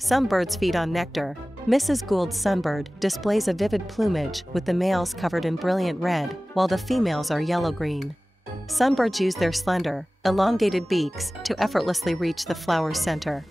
Some birds feed on nectar. Mrs. Gould's sunbird displays a vivid plumage with the males covered in brilliant red, while the females are yellow-green. Sunbirds use their slender, elongated beaks to effortlessly reach the flower's center.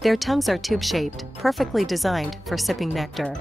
Their tongues are tube-shaped, perfectly designed for sipping nectar.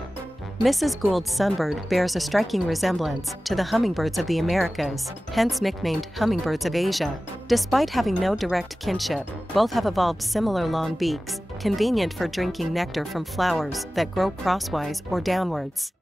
Mrs. Gould's sunbird bears a striking resemblance to the hummingbirds of the Americas, hence nicknamed hummingbirds of Asia. Despite having no direct kinship, both have evolved similar long beaks, convenient for drinking nectar from flowers that grow crosswise or downwards.